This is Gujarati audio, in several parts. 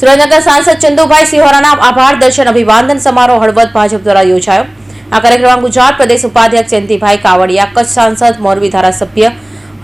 સુરેન્દ્રનગર સાંસદ ચંદુભાઈ સિહોરાના આભાર દર્શન અભિવાદન સમારોહ હળવદ ભાજપ દ્વારા યોજાયો. આ કાર્યક્રમમાં ગુજરાત પ્રદેશ ઉપાધ્યક્ષ જયંતિભાઈ કાવડિયા, કચ્છ સાંસદ મોરબી ધારાસભ્ય,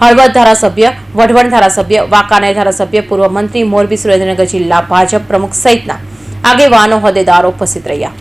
હળવદ ધારાસભ્ય, વઢવણ ધારાસભ્ય, વાંકાનેર ધારાસભ્ય, પૂર્વ મંત્રી મોરબી સુરેન્દ્રનગર જિલ્લા ભાજપ પ્રમુખ સહિતના આગેવાનો હોદ્દેદારો ઉપસ્થિત રહ્યા.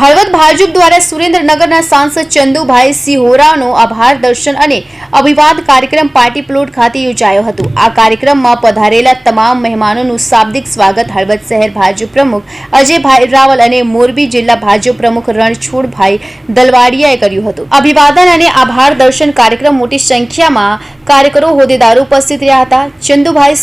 હળવદ ભાજપ દ્વારા સુરેન્દ્રનગરના સાંસદ ચંદુભાઈ સિહોરાનો આભાર દર્શન અને અભિવાદ કાર્યક્રમ પાર્ટી પ્લોટ ખાતે યોજાયો હતો. આ કાર્યક્રમમાં પધારેલા તમામ મહેમાનોનું શાબ્દિક સ્વાગત હળવદ શહેર ભાજપ પ્રમુખ અજયભાઈ રાવલ અને મોરબી જિલ્લા ભાજપ પ્રમુખ રણછોડભાઈ દલવાડિયાએ કર્યું હતું. અભિવાદન અને આભાર દર્શન કાર્યક્રમ મોટી સંખ્યામાં કાર્યકરો હોદ્દેદારો ઉપસ્થિત રહ્યા હતા. ચંદુભાઈ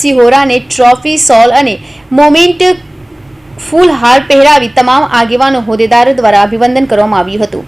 સિહોરાને ટ્રોફી, સોલ અને મોમેન્ટ ફૂલ હાર પહેરાવી તમામ આગેવાનો હોદ્દેદારો દ્વારા અભિવંદન કરવામાં આવ્યું હતું.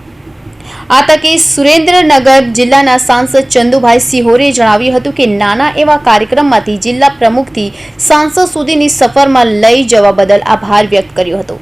આ તકે સુરેન્દ્રનગર જિલ્લાના સાંસદ ચંદુભાઈ સિહોરે જણાવ્યું હતું કે નાના એવા કાર્યક્રમમાંથી જિલ્લા પ્રમુખથી સાંસદ સુધીની સફરમાં લઈ જવા બદલ આભાર વ્યક્ત કર્યો હતો.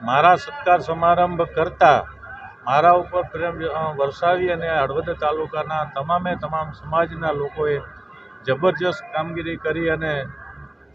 મારા સત્કાર સમારંભ કરતા મારા ઉપર પ્રેમ વરસાવી અને હળવદ તાલુકાના તમામે તમામ સમાજના લોકોએ જબરજસ્ત કામગીરી કરી અને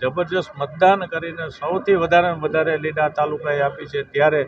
જબરજસ્ત મતદાન કરીને સૌથી વધારે વધારે લીડ આ તાલુકાએ આપી છે. ત્યારે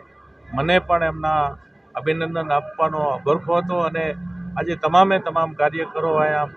મને પણ એમના અભિનંદન આપવાનો ભરખો હતો અને આજે તમામે તમામ કાર્યકરો અહીંયા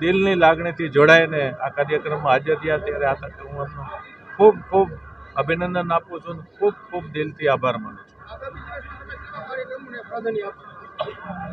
દિલની લાગણીથી જોડાઈને આ કાર્યક્રમમાં હાજર રહ્યા. ત્યારે આ તકે હું એમનો ખૂબ ખૂબ અભિનંદન આપું છું ખૂબ ખૂબ દિલથી આભાર માનું છું.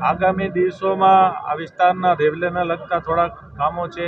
આગામી દિવસોમાં આ વિસ્તારના રેવલેને લગતા થોડાક કામો છે.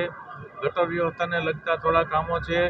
ગટર વ્યવસ્થાને લગતા થોડા કામો છે,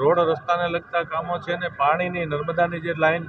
રોડ રસ્તાને લગતા કામો છે અને પાણીની નર્મદાની જે લાઈન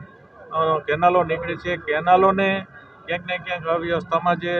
કેનાલો નીકળી છે, કેનાલોને ક્યાંક ને ક્યાંક અવ્યવસ્થામાં જે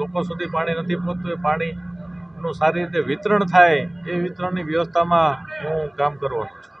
લોકો સુધી પાણી નથી પહોંચતું, એ પાણીનું સારી રીતે વિતરણ થાય, એ વિતરણની વ્યવસ્થામાં હું કામ કરવાનો છું.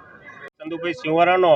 ચંદુભાઈ સિંવારાનો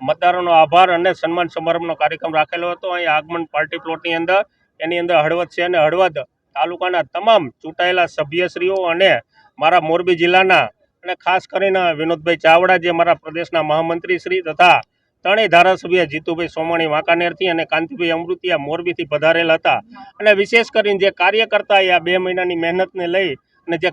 મતદારોનો આભાર અને સન્માન સમારંભનો કાર્યક્રમ રાખેલો હતો. અહીં આગમન પાર્ટી પ્લોટની અંદર, એની અંદર હળવદ છે અને હળવદ તાલુકાના તમામ ચૂંટાયેલા સભ્યશ્રીઓ અને મારા મોરબી જિલ્લાના અને ખાસ કરીને વિનોદભાઈ ચાવડા જે મારા પ્રદેશના મહામંત્રી શ્રી તથા ત્રણેય ધારાસભ્ય જીતુભાઈ સોમાણી વાંકાનેરથી અને કાંતિભાઈ અમૃતિયા મોરબીથી પધારેલા હતા. અને વિશેષ કરીને જે કાર્યકર્તાએ આ બે મહિનાની મહેનતને લઈ અને જે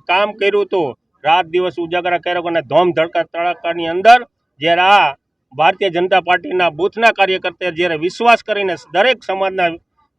કામ કર્યું હતું, રાત દિવસ ઉજાગરા કર્યો અને ધોમ ધડકા તડકાની અંદર, જ્યારે આ ભારતીય જનતા પાર્ટીના બૂથના કાર્યકર્તાએ જ્યારે વિશ્વાસ કરીને દરેક સમાજના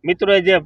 મિત્રોએ જે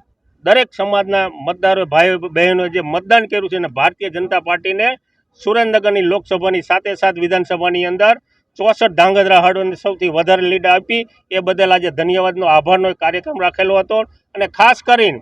દરેક સમાજના મતદારો ભાઈ બહેનો જે મતદાન કર્યું છે અને ભારતીય જનતા પાર્ટીને સુરેન્દ્રનગરની લોકસભાની સાથે સાથ વિધાનસભાની અંદર ચોસઠ ધાંગધ્રા હળવદને સૌથી વધારે લીડ આપી. એ બદલ આજે ધન્યવાદનો આભારનો કાર્યક્રમ રાખેલો હતો. અને ખાસ કરીને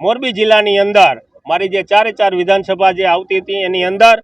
મોરબી જિલ્લાની અંદર મારી જે ચારે ચાર વિધાનસભા જે આવતી હતી એની અંદર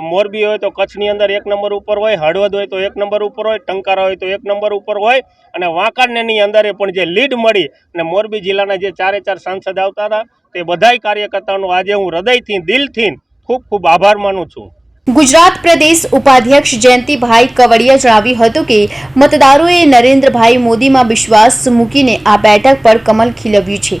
મોરબી હોય તો કચ્છની અંદર એક નંબર ઉપર હોય, હળવદ હોય તો એક નંબર ઉપર હોય, ટંકારા હોય તો એક નંબર ઉપર હોય, અને વાંકાનેરની અંદર પણ જે લીડ મળી અને મોરબી જિલ્લાના જે ચારે ચાર સાંસદ આવતા હતા, તે બધાય કાર્યકર્તાઓનો આજે હું હૃદયથી, દિલથી ખૂબ ખૂબ આભાર માનું છું. ગુજરાત પ્રદેશ ઉપાધ્યક્ષ જયંતિભાઈ કવડિયા જણાવ્યું હતું કે, મતદારોએ નરેન્દ્રભાઈ મોદીમાં વિશ્વાસ મૂકીને આ બેઠક પર કમલ ખીલવ્યું છે.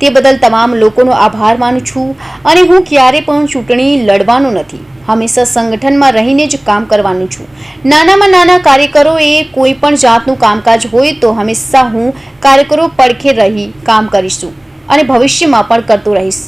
તે બદલ તમામ લોકોનો આભાર માનું છું અને હું ક્યારે પણ ચૂંટણી લડવાનું નથી. હંમેશા સંગઠનમાં રહીને જ કામ કરવાનું છું. નાનામાં નાના કાર્યકરોએ કોઈ પણ જાતનું કામકાજ હોય તો હંમેશા હું કાર્યકરો પડખે રહી કામ કરીશું અને ભવિષ્યમાં પણ કરતો રહીશ.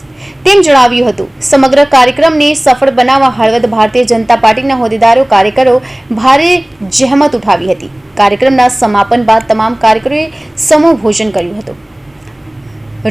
તેમ જણાવ્યું હતું. સમગ્ર કાર્યક્રમને સફળ બનાવવા હળવદ ભારતીય જનતા પાર્ટીના હોદ્દેદારો કાર્યકરો ભારે જહેમત ઉઠાવી હતી. કાર્યક્રમના સમાપન બાદ તમામ કાર્યકરોએ સમૂહ ભોજન કર્યું હતું.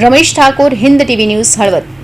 Ramesh Thakor, Hind TV news, Halvad.